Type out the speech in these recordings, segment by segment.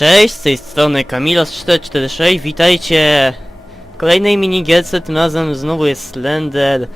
Cześć, z tej strony Kamilos446, witajcie. W kolejnej minigierce, tym razem znowu jest Slender.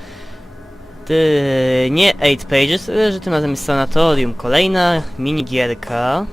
Ty, nie 8 Pages, ale że tym razem jest Sanatorium, kolejna minigierka.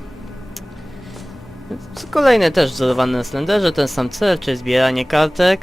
Kolejne też wzorowane na Slenderze, ten sam cel, czyli zbieranie kartek.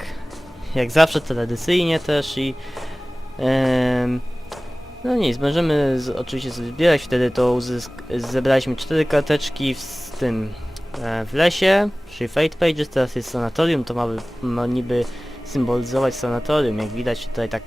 Jak zawsze tradycyjnie też i no nic, możemy z, oczywiście zbierać, wtedy to uzysk zebraliśmy cztery karteczki z tym w lesie, czyli Fate Pages, teraz jest sanatorium, to ma, ma niby symbolizować sanatorium, jak widać tutaj tak,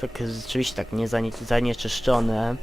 tak rzeczywiście tak nie zanie, zanieczyszczone.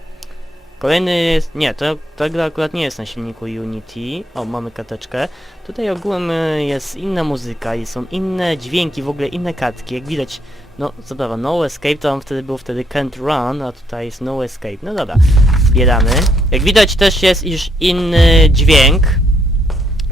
Kolejny jest, nie, to, ta gra akurat nie jest na silniku Unity, o mamy karteczkę, tutaj ogółem e, jest inna muzyka i są inne dźwięki, w ogóle inne kartki, jak widać no, co prawda, no escape, to wtedy był wtedy can't run, a tutaj jest no escape. No dobra, zbieramy. Jak widać też jest już inny dźwięk.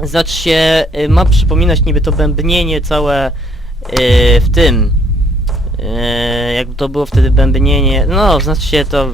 Znaczy się, y, ma przypominać niby to bębnienie całe y, w tym. Y, jakby to było wtedy bębnienie, no znaczy się to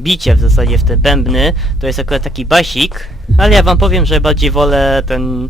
bicie w zasadzie w te bębny, to jest akurat taki basik, ale ja wam powiem, że bardziej wolę ten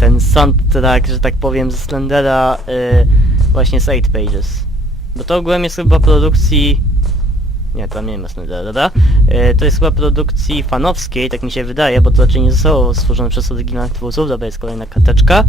ten soundtrack, że tak powiem, ze Slendera właśnie z 8 Pages. Bo to ogółem jest chyba produkcji... Nie, to nie ma Slendera, dobra? Y, to jest chyba produkcji fanowskiej, tak mi się wydaje, bo to raczej nie zostało stworzone przez oryginalnych twórców. Dobra, jest kolejna karteczka.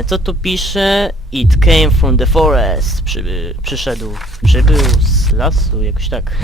Y, co tu pisze? It came from the forest. Przyby, przyszedł. Przybył z lasu, jakoś tak.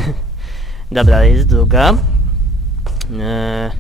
Dobra, jest druga. Eee,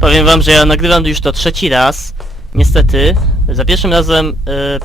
powiem wam, że ja nagrywam już to trzeci raz. Niestety. Za pierwszym razem... E,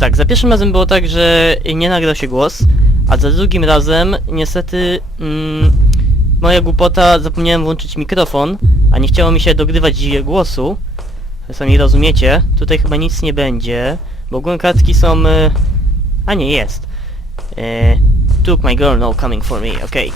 tak, za pierwszym razem było tak, że nie nagrał się głos, a za drugim razem niestety mm, moja głupota zapomniałem włączyć mikrofon, a nie chciało mi się dogrywać głosu. Sami rozumiecie. Tutaj chyba nic nie będzie, bo ogólnie kartki są... E, a nie, jest. E, took my girl no coming for me, okej.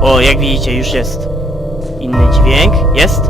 O, jak widzicie, już jest inny dźwięk. Jest?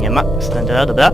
Nie ma. Slendera, dobra.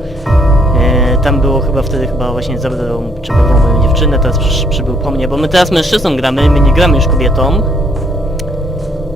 E, tam było chyba wtedy chyba właśnie zabrał porwał moją dziewczynę, teraz przy, przybył po mnie, bo my teraz mężczyzną gramy, my nie gramy już kobietą.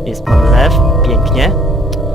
Jest pan lew, pięknie.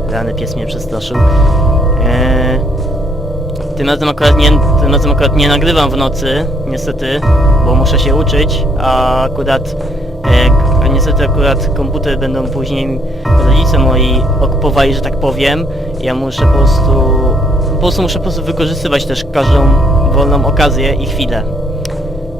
Rany pies mnie przestraszył. E, tym razem akurat nie, tym razem akurat nie nagrywam w nocy, niestety, bo muszę się uczyć, a akurat e, a niestety akurat komputer będą później rodzice moi okupowali, że tak powiem. Ja muszę po prostu po prostu muszę po prostu wykorzystywać też każdą wolną okazję i chwilę.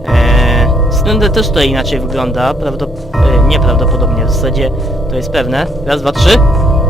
Eee, Slender też tutaj inaczej wygląda, prawdop e, nieprawdopodobnie, w zasadzie to jest pewne. Raz, dwa, trzy.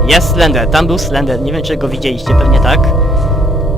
Jest Slender, tam był Slender, nie wiem czy go widzieliście, pewnie tak.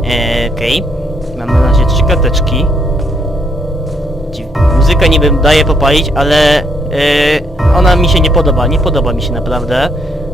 Eee, okej. Mamy na razie trzy karteczki. Dziw muzyka niby daje popalić, ale Yy, ona mi się nie podoba, nie podoba mi się naprawdę.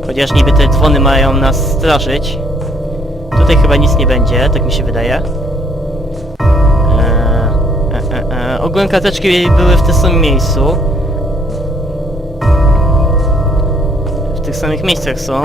Chociaż niby te dzwony mają nas straszyć. Tutaj chyba nic nie będzie, tak mi się wydaje. E, e, e. Ogółem karteczki były w tym samym miejscu. W tych samych miejscach są,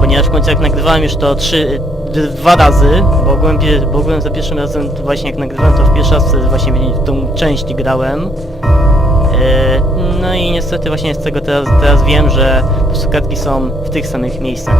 ponieważ w końcu jak nagrywałem już to trzy, dwa razy, bo ogółem, bo ogółem za pierwszym razem właśnie jak nagrywałem to w pierwszy raz właśnie w tą część grałem. E, No i niestety właśnie z tego teraz, teraz wiem, że po prostu kartki są w tych samych miejscach.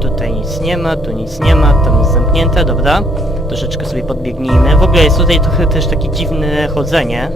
Tutaj nic nie ma, tu nic nie ma, tam jest zamknięte, dobra. Troszeczkę sobie podbiegnijmy. W ogóle jest tutaj trochę też takie dziwne chodzenie.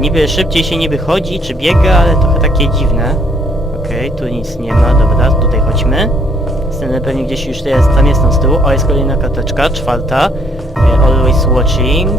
Niby szybciej się niby chodzi, czy biega, ale trochę takie dziwne. Okej, tu nic nie ma, dobra, tutaj chodźmy. Sceny pewnie gdzieś już jest, tam jest tam z tyłu. O, jest kolejna karteczka, czwarta. E, always watching.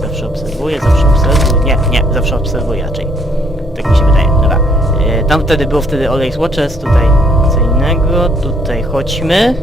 Zawsze obserwuję, zawsze obserwuję. Nie, nie, zawsze obserwuję raczej. Tak mi się wydaje, dobra. E, tam wtedy było wtedy Always Watches, tutaj co innego, tutaj chodźmy.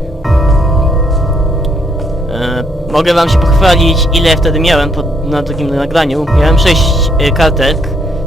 E, mogę wam się pochwalić, ile wtedy miałem po, na drugim nagraniu. Miałem 6 e, kartek.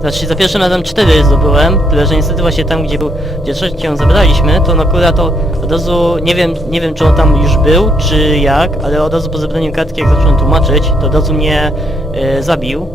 Znaczy za pierwszym razem 4 zdobyłem, tyle że niestety właśnie tam gdzie był, gdzie trzecią zabraliśmy, to no akurat to od razu, nie wiem, nie wiem czy on tam już był, czy jak, ale od razu po zebraniu kartki jak zacząłem tłumaczyć, to od razu mnie e, zabił.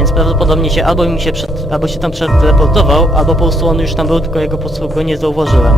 Więc prawdopodobnie się albo mi się przed, albo się tam przeteleportował, albo po prostu on już tam był, tylko ja go po go nie zauważyłem.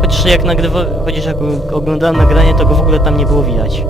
Chociaż jak nagrywa, chociaż jak oglądałem nagranie, to go w ogóle tam nie było widać.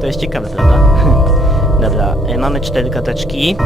To jest ciekawe, prawda? Dobra, e, mamy cztery karteczki.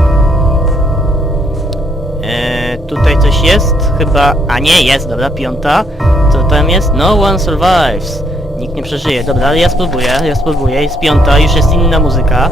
E, tutaj coś jest, chyba... A nie, jest, dobra, piąta. Co tam jest? No one survives. nikt nie przeżyje. Dobra, ale ja spróbuję, ja spróbuję. Jest piąta, już jest inna muzyka.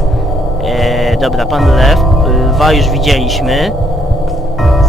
E, dobra, pan lew. Dwa już widzieliśmy.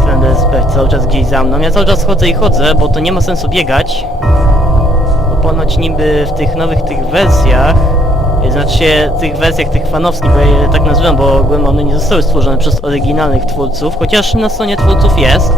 Slender Spec cały czas gdzieś za mną. Ja cały czas chodzę i chodzę, bo to nie ma sensu biegać. Bo ponoć niby w tych nowych tych wersjach, y, znaczy tych wersjach tych fanowskich, bo ja je tak nazywam, bo ogólnie one nie zostały stworzone przez oryginalnych twórców, chociaż na stronie twórców jest.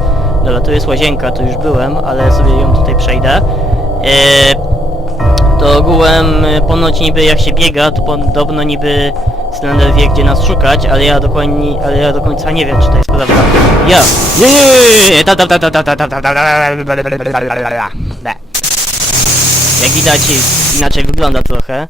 Dobra, tu jest łazienka, tu już byłem, ale sobie ją tutaj przejdę. Eee, to ogółem y, ponoć niby jak się biega, to podobno niby Slender wie gdzie nas szukać, ale ja dokładnie, ale ja do końca nie wiem czy to jest prawda. Ja! Nie, nie, nie, ta. Jak widać inaczej wygląda trochę.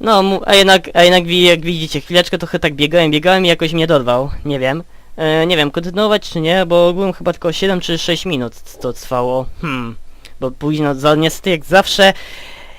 No, a jednak, a jednak jak widzicie, chwileczkę trochę tak biegałem, biegałem i jakoś mnie dorwał, nie wiem. E, nie wiem, kontynuować czy nie, bo ogółem chyba tylko 7 czy 6 minut to trwało. Hmm, bo późno, niestety jak zawsze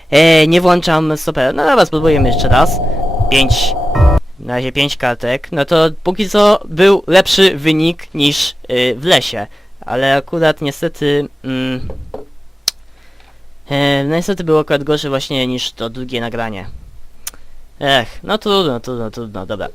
e, nie włączam stopera. No dobra, spróbujemy jeszcze raz. 5, na razie 5 kartek. No to póki co był lepszy wynik niż y, w lesie. Ale akurat niestety... No niestety było akurat gorsze właśnie niż to drugie nagranie. Ech, no trudno, trudno, trudno, dobra.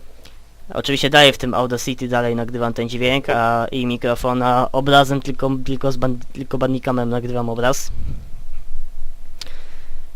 Oczywiście dalej w tym Audacity dalej nagrywam ten dźwięk, a i mikrofona obrazem tylko, tylko z band, nagrywam obraz.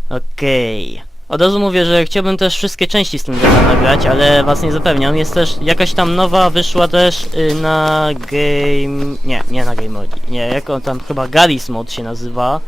Okej. Od razu mówię, że chciałbym też wszystkie części z tym nagrać, ale was nie zapewniam. Jest też jakaś tam nowa, wyszła też y, na game... Nie, nie na game mode. Nie, jak on tam chyba Garry's mod się nazywa.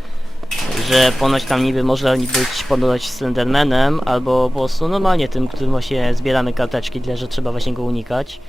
Że ponoć tam niby można być ponoć Slendermanem, albo po prostu normalnie tym, którym właśnie zbieramy karteczki, tyle że trzeba właśnie go unikać.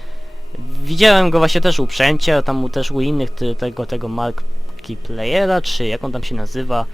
Widziałem go właśnie też u Przęcia, tam mu też u innych ty, tego, tego Markipliera, czy jak on tam się nazywa.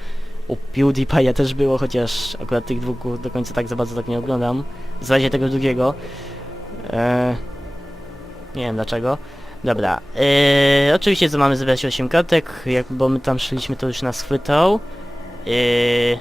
U PewDiePie'a też było, chociaż akurat tych dwóch do końca tak za bardzo tak nie oglądam. W razie tego drugiego. Eee, nie wiem dlaczego. Dobra. Eee, oczywiście co mamy zebrać 8 kartek, jak, bo my tam szliśmy to już nas chwytał. Eee,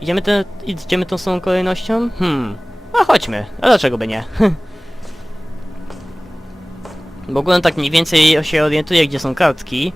idziemy, te, idziemy tą samą kolejnością? Hmm. A chodźmy. A dlaczego by nie? Bo ogólnie tak mniej więcej się orientuję gdzie są kartki.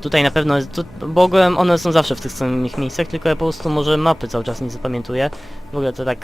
Tutaj na pewno tu, bo ogółem one są zawsze w tych samych miejscach, tylko ja po prostu może mapy cały czas nie zapamiętuję. W ogóle to tak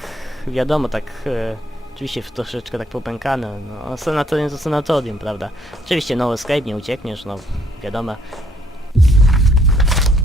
wiadomo, tak e, oczywiście w troszeczkę tak popękane, no sanatorium to sanatorium, prawda? Oczywiście no escape, nie uciekniesz, no wiadomo.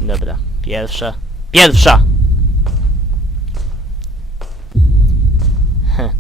Dobra, pierwsza. Pierwsza! Heh.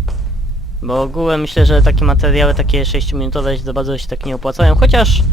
Bo ogółem myślę, że takie materiały, takie 6-minutowe za bardzo się tak nie opłacają, chociaż...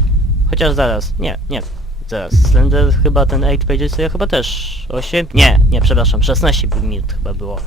Chociaż zaraz, nie, nie, zaraz, Slender chyba ten 8 pages to ja chyba też 8? Nie, nie, przepraszam, 16 minut chyba było.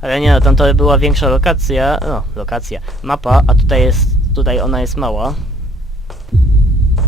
Ale nie, no, tam to była większa lokacja, no, lokacja, mapa, a tutaj jest, tutaj ona jest mała.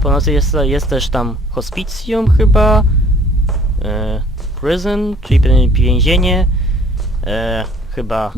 Po nocy jest, jest też tam hospicjum chyba, e, prison, czyli więzienie, e, chyba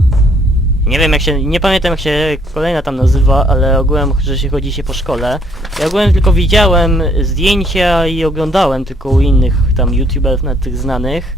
nie wiem jak się, nie pamiętam jak się kolejna tam nazywa, ale ogółem, że się chodzi się po szkole. Ja ogółem tylko widziałem zdjęcia i oglądałem tylko u innych tam youtuberów na tych znanych,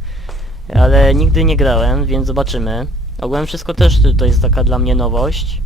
ale nigdy nie grałem, więc zobaczymy. Ogółem wszystko też to jest taka dla mnie nowość.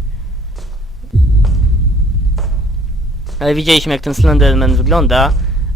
Ale widzieliśmy jak ten Slenderman wygląda.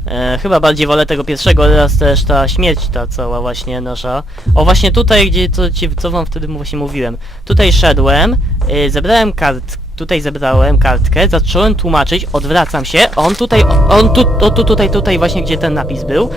E, chyba bardziej wolę tego pierwszego, oraz też ta śmierć ta cała właśnie nasza. O właśnie tutaj, gdzie co, ci, co wam wtedy właśnie mówiłem. Tutaj szedłem, e, zebrałem kart, tutaj zebrałem kartkę, zacząłem tłumaczyć, odwracam się, on tutaj, on tu, tu, tutaj, tutaj właśnie gdzie ten napis był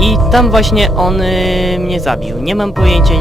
i tam właśnie on y, mnie zabił. Nie mam pojęcia,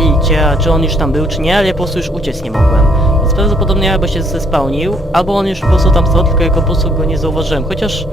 czy on już tam był, czy nie, ale po prostu już uciec nie mogłem. Więc prawdopodobnie albo się zespałnił, albo on już po prostu tam stał, tylko ja po prostu go nie zauważyłem. Chociaż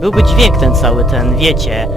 byłby dźwięk ten cały, ten, wiecie,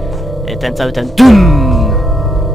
y, ten cały ten DUM!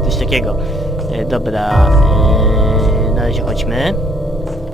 Coś takiego. Y, Dobra, yy, na razie chodźmy.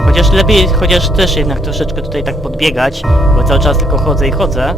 Chociaż lepiej, chociaż też jednak troszeczkę tutaj tak podbiegać, bo cały czas tylko chodzę i chodzę.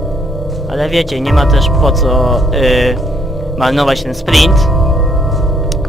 Ale wiecie, nie ma też po co yy, ten sprint.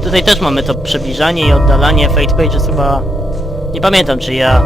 Tutaj też mamy to przybliżanie i oddalanie. Fate Pages chyba... Nie pamiętam czy ja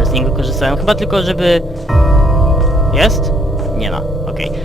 e, z niego korzystałem. Chyba tylko żeby... Jest? Nie ma, okej.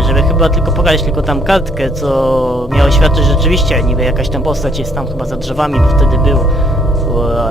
E, Żeby chyba tylko pokazać tylko tam kartkę, co miało świadczyć że rzeczywiście, niby jakaś tam postać jest tam chyba za drzewami, bo wtedy był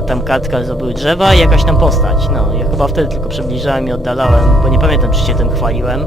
tam kartka to były drzewa i jakaś tam postać. No, ja chyba wtedy tylko przybliżałem i oddalałem, bo nie pamiętam czy się tym chwaliłem.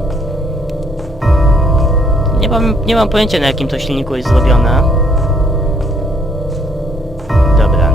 Nie mam, nie mam pojęcia na jakim to silniku jest zrobione.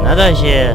Na razie,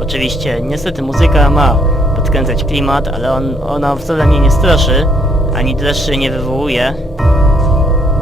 oczywiście, niestety muzyka ma podkręcać klimat, ale on, ona wcale mnie nie straszy, ani dreszczy nie wywołuje.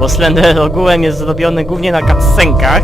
Bo Slender ogółem jest zrobiony głównie na cutscenkach,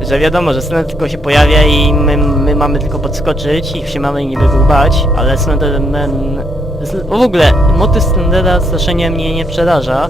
że wiadomo, że Slender tylko się pojawia i my, my mamy tylko podskoczyć i się mamy niby go bać, ale Slenderman... Sl- W ogóle, motyw Slendera straszenie mnie nie przeraża.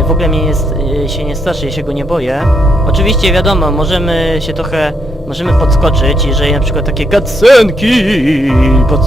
Y, W ogóle mnie y, się nie straszy, ja się go nie boję. Oczywiście wiadomo, możemy się trochę, możemy podskoczyć, jeżeli na przykład takie cutscenki pod...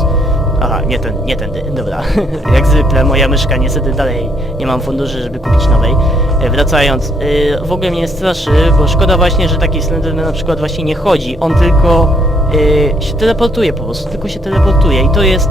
Aha, nie ten, nie tędy, dobra. Jak zwykle moja myszka niestety dalej nie mam funduszy, żeby kupić nowej. E, Wracając, y, w ogóle mnie straszy, bo szkoda właśnie, że taki Slenderman na przykład właśnie nie chodzi, on tylko y, się teleportuje po prostu, tylko się teleportuje i to jest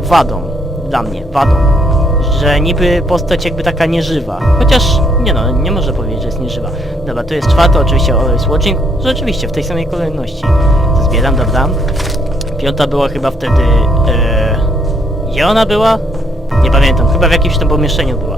wadą dla mnie, wadą że niby postać jakby taka nieżywa. Chociaż, nie no, nie można powiedzieć, że jest nieżywa. Dobra, to jest czwarta, oczywiście Always Watching. Rzeczywiście, w tej samej kolejności. Zbieram, dobra. Piąta była chyba wtedy... E, gdzie ona była? Nie pamiętam, chyba w jakimś tam pomieszczeniu była.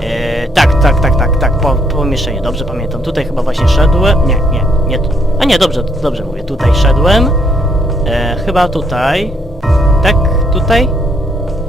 E, tak, tak, tak, tak, tak, po, pomieszczeniu, dobrze pamiętam. Tutaj chyba właśnie szedłem. Nie, nie, nie. A nie, dobrze, dobrze mówię. Tutaj szedłem. E, chyba tutaj. Tak, tutaj?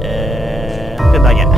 Eee, chyba nie.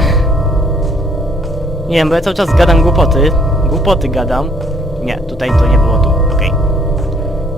Nie wiem, bo ja cały czas gadam głupoty. Głupoty gadam. Nie, tutaj to nie było tu. Okej.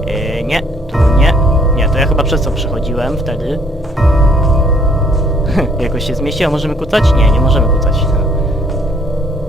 Eee, nie, tu nie. Nie, to ja chyba przez co przechodziłem wtedy. Jakoś się zmieściło, możemy kucać? Nie, nie możemy kucać.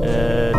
T-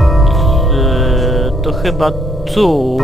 to chyba tu...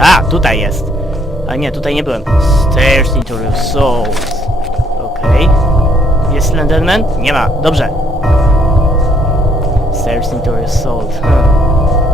A, tutaj jest. A nie, tutaj nie byłem. Stairs into your soul. Okej. Jest Slenderman? Nie ma. Dobrze. Stairs into your soul. Hmm.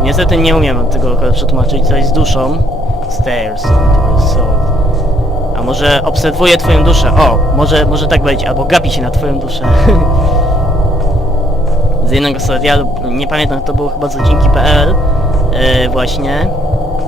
Niestety nie umiem tego przetłumaczyć, coś z duszą. Stairs into your soul. A może obserwuje twoją duszę? O, może, może tak być, albo gapi się na twoją duszę. z jednego serialu, nie pamiętam, to było chyba z odcinki.pl yy, właśnie.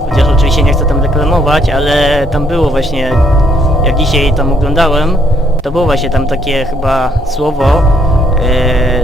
Chociaż oczywiście nie chcę tam reklamować, ale tam było właśnie, jak dzisiaj tam oglądałem, to było właśnie tam takie chyba słowo,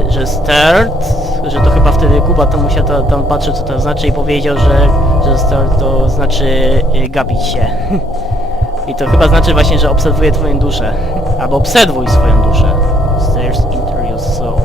yy, że start, że to chyba wtedy Kuba tam musiał to, tam patrzeć co to znaczy i powiedział, że, że start to znaczy yy, gapić się. I to chyba znaczy właśnie, że obserwuje twoją duszę. Albo obserwuj swoją duszę. Stares into your soul.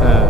Hmm.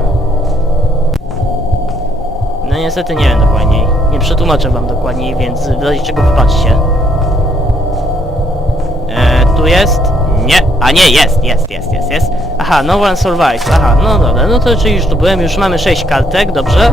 No niestety nie wiem dokładniej. Nie przetłumaczę wam dokładniej, więc w razie czego wypatrzcie. E, tu jest? Nie. A nie, jest, jest, jest, jest, jest. Aha, no one survives. Aha, no dobra, no to czyli już tu byłem, już mamy 6 kartek, dobrze.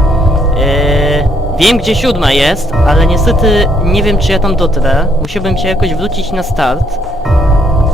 E, wiem gdzie siódma jest, ale niestety nie wiem czy ja tam dotrę. Musiałbym się jakoś wrócić na start.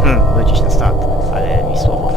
Hmm, wrócić na start, ale mi słowo.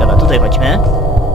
Dobra, tutaj chodźmy.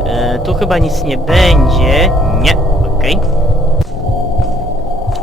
E, tu chyba nic nie będzie. Nie, okej.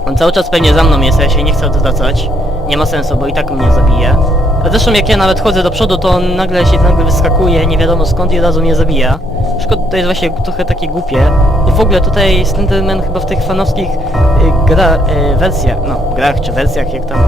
On cały czas pewnie za mną jest, ja się nie chcę odwracać. Nie ma sensu, bo i tak mnie zabije. A zresztą jak ja nawet chodzę do przodu, to on nagle się nagle wyskakuje, nie wiadomo skąd i od razu mnie zabija. Szkoda, to jest właśnie trochę takie głupie. W ogóle tutaj Slenderman chyba w tych fanowskich y, gra, y, wersjach, no grach czy wersjach, jak tam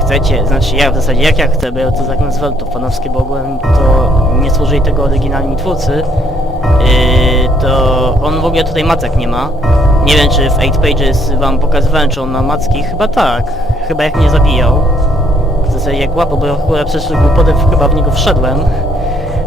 chcecie, znaczy ja w zasadzie jak ja chcę, bo ja to tak nazywam to fanowskie, bo ogółem to nie stworzyli tego oryginalni twórcy, yy, to on w ogóle tutaj macek nie ma. Nie wiem czy w 8 Pages wam pokazywałem, czy on ma macki, chyba tak, chyba jak mnie zabijał. W zasadzie jak łapał, bo ja chyba przez głupotę chyba w niego wszedłem.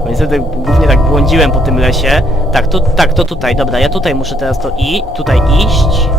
Więc wtedy głównie tak błądziłem po tym lesie. Tak, to, tak, to tutaj, dobra, ja tutaj muszę teraz to i, tutaj iść.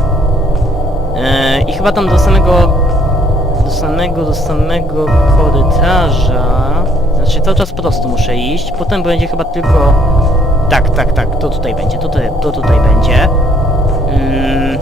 Yy, I chyba tam do samego do samego, do samego korytarza. Znaczy cały czas prosto muszę iść. Potem będzie chyba tylko... Tak, tak, tak, to tutaj będzie, to tutaj, to tutaj będzie. Mm.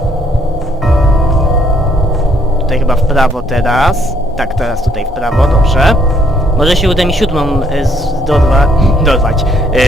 Tutaj chyba w prawo teraz. Tak, teraz tutaj w prawo, dobrze. Może się uda mi siódmą e, dorwa, dorwać. Yy,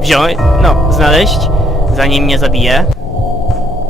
wziąć, no, znaleźć, zanim mnie zabije.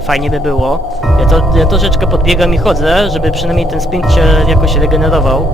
Fajnie by było. Ja, to, ja troszeczkę podbiegam i chodzę, żeby przynajmniej ten sprint się jakoś regenerował.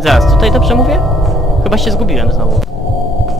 Zaraz, tutaj dobrze mówię? Chyba się zgubiłem znowu.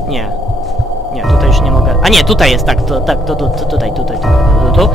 Nie. Nie, tutaj już nie mogę. A nie, tutaj jest, tak, to, tak, to, to, to tutaj, tutaj, tu, tu, tu.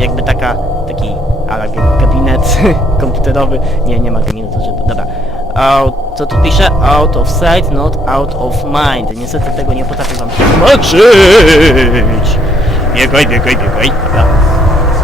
Jakby taka, taki ala ga- gabinet komputerowy. Nie, nie ma gabinetu, że dobra. Out, co tu pisze? Out of sight, not out of mind. Niestety tego nie potrafię wam tłumaczyć. Biegaj, biegaj, biegaj. Dobra.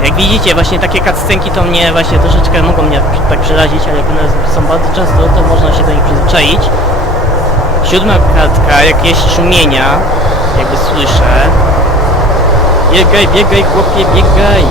Jak widzicie, właśnie takie cutscenki to mnie właśnie troszeczkę mogą mnie tak przerazić, ale jak one są bardzo często, to można się do nich przyzwyczaić. Siódma kartka, jakieś szumienia, jakby słyszę. Biegaj, biegaj, chłopie, biegaj!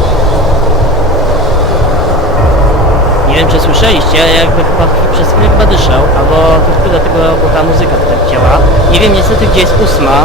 Nie wiem, czy słyszeliście, ale jakby chyba przez chwilę chyba dyszał, albo to tylko dlatego, bo ta muzyka tak działa. Nie wiem niestety, gdzie jest ósma,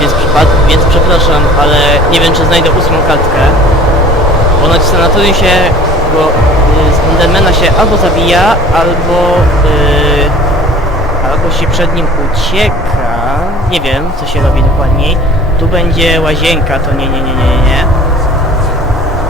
więc, więc przepraszam, ale nie wiem, czy znajdę ósmą kartkę. Ponoć sanatorium się, bo y, Slendermana się albo zabija, albo y, albo się przed nim ucieka. Nie wiem, co się robi dokładniej. Tu będzie łazienka, to nie, nie, nie, nie, nie.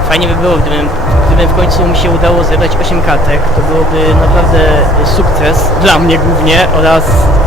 Fajnie by było, gdybym, gdybym w końcu mi się udało zebrać 8 kartek, to byłoby naprawdę sukces, dla mnie głównie oraz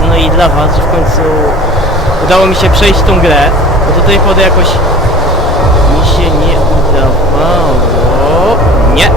no i dla was, że w końcu udało mi się przejść tą grę, bo do tej pory jakoś mi się nie udawało. Nie!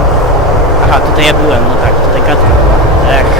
Aha, tutaj ja byłem, no tak, tutaj kartka była. Ech.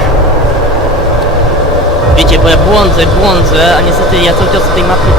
Wiecie, bo ja błądzę, błądzę, a niestety ja cały czas tej mapy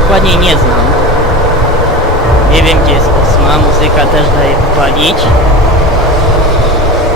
dokładnie nie znam. Nie wiem gdzie jest ósma, muzyka też daje popalić.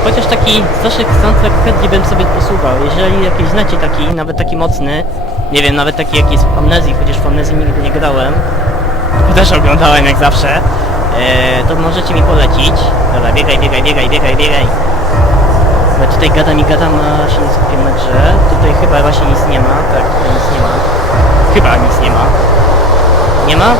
Chociaż taki Staszek soundtrack chętnie bym sobie posłuchał. Jeżeli jakiś znacie taki, nawet taki mocny, nie wiem, nawet taki jaki jest w Amnezji, chociaż w Amnezji nigdy nie grałem, też oglądałem jak zawsze, eee, to możecie mi polecić. Dobra, biegaj, biegaj, biegaj, biegaj, biegaj. Bo tutaj gadam i gadam, a się nie skupiam na grze. Tutaj chyba właśnie nic nie ma, tak, tutaj nic nie ma. Chyba nic nie ma. Nie ma?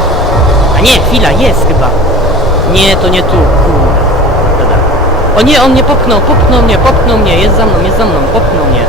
A nie, chwila, jest chyba. Nie, to nie tu. Dobra. O nie, on mnie popchnął, popchnął mnie, popchnął mnie, jest za mną, jest za mną, popchnął mnie.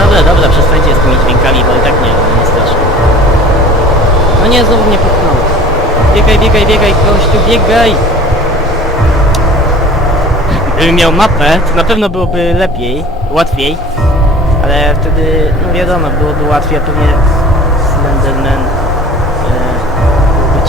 dobra, dobra, przestańcie z tymi dźwiękami, bo i tak nie, nie straszne. No nie, znowu mnie popchnął. Biegaj, biegaj, biegaj, gościu, biegaj! Gdybym miał mapę, to na pewno byłoby lepiej, łatwiej. Ale wtedy, no wiadomo, byłoby łatwiej, a pewnie Slenderman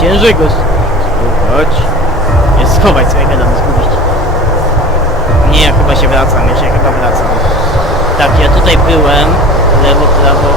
ciężej go spróbować. Nie schować co ja zgubić. Nie, ja chyba się wracam, jeszcze ja chyba wracam. Tak, ja tutaj byłem, lewo, prawo,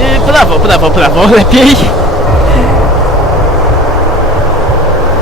y, y, prawo, prawo, prawo, lepiej.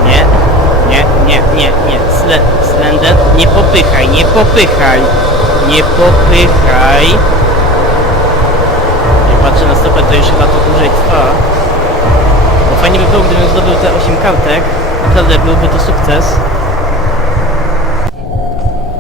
Nie, nie, nie, nie, nie, Sle, Slender, nie popychaj, nie popychaj, nie popychaj. Jak patrzę na stopę, to już chyba to dłużej trwa. Fajnie by było, gdybym zdobył te 8 kartek. Naprawdę byłby to sukces.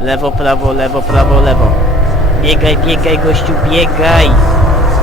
Lewo, prawo, lewo, prawo, lewo. Biegaj, biegaj, gościu, biegaj.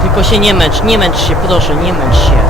Tylko się nie męcz, nie męcz się, proszę, nie męcz się.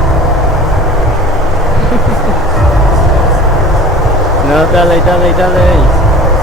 No dalej, dalej, dalej.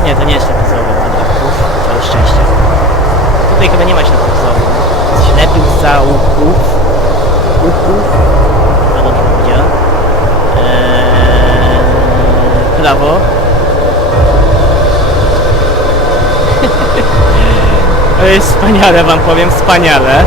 Nie, to nie jest zaułek, dobra. Uff, całe szczęście. Tutaj chyba nie ma ślepych zaułków. Ślepych zaułków. Uchów. No dobrze powiedziałem. Eee, prawo. Wspaniale, wam powiem, wspaniale.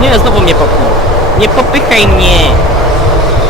Nie, znowu mnie popchnął. Nie popychaj mnie!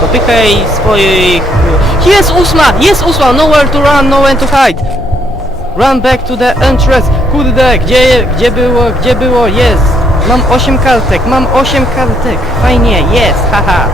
Popychaj swoich... Jest ósma! Jest ósma! Nowhere to run, nowhere to hide! Run back to the entrance! Kurde, gdzie, gdzie było, gdzie było? Jest! Mam 8 kartek, mam 8 kartek! Fajnie, jest, haha!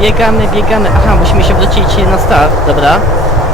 Biegamy, biegamy, aha, musimy się wrócić na start, dobra.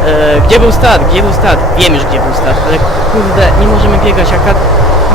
E, gdzie był start? Gdzie był start? Wiem już gdzie był start, ale kurde, nie możemy biegać, jaka...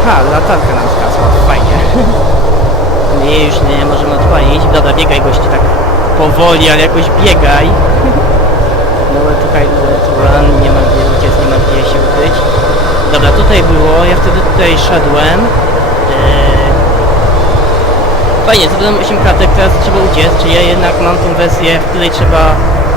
Aha, latarka nam skasła, fajnie. Nie, już nie możemy odpalić. Dobra, biegaj gości tak powoli, ale jakoś biegaj. No ale tutaj nowhere to run, nie ma gdzie uciec, nie ma gdzie się ukryć. Dobra, tutaj było, ja wtedy tutaj szedłem. Eee... Fajnie, to będą 8 kartek, teraz trzeba uciec, czy ja jednak mam tą wersję, w której trzeba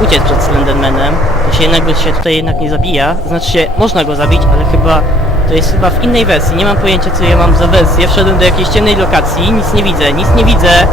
uciec przed Slendermanem. To się jednak się tutaj jednak nie zabija, znaczy się, można go zabić, ale chyba to jest chyba w innej wersji, nie mam pojęcia co ja mam za wersję, wszedłem do jakiejś ciemnej lokacji, nic nie widzę, nic nie widzę.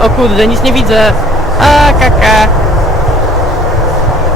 O kurde, nic nie widzę. A kaka.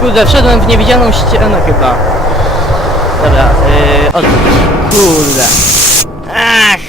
Kurde, wszedłem w niewidzialną ścianę chyba. Dobra, yy, odwróć. Kurde. Ach.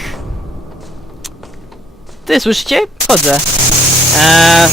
Ty słyszycie? Chodzę. Eee,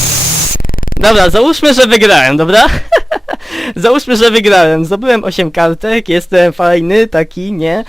dobra, załóżmy, że wygrałem, dobra? Załóżmy, że wygrałem. Zdobyłem 8 kartek, jestem fajny, taki, nie?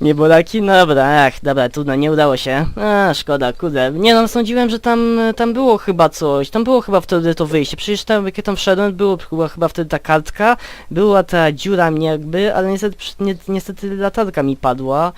Nie bolaki, no dobra, ach, dobra, trudno, nie udało się. A, szkoda, kurde. Nie no, sądziłem, że tam, tam było chyba coś, tam było chyba wtedy to wyjście. Przecież tam, jak ja tam wszedłem, było była chyba wtedy ta kartka, była ta dziura mnie jakby, ale niestety, ni niestety latarka mi padła.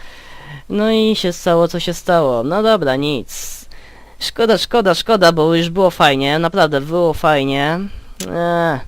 No i się stało, co się stało. No dobra, nic. Szkoda, szkoda, szkoda, bo już było fajnie, naprawdę było fajnie. Eee.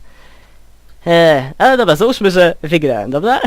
Eee, ale dobra, załóżmy, że wygrałem, dobra?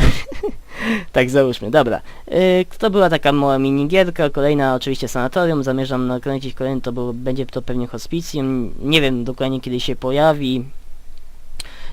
tak, załóżmy, dobra. Yy, to była taka mała minigierka, kolejna oczywiście sanatorium, zamierzam nakręcić kolejny, to będzie to pewnie hospicjum, nie wiem dokładnie kiedy się pojawi.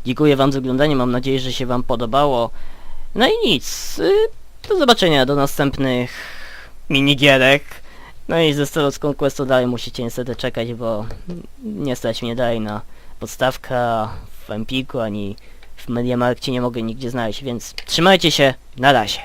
Dziękuję wam za oglądanie, mam nadzieję, że się wam podobało. No i nic, yy, do zobaczenia, do następnych minigierek. No i ze Star Conquestu dalej musicie niestety czekać, bo nie stać mnie dalej na podstawka w Empiku ani w Mediamarkcie nie mogę nigdzie znaleźć, więc trzymajcie się, na razie.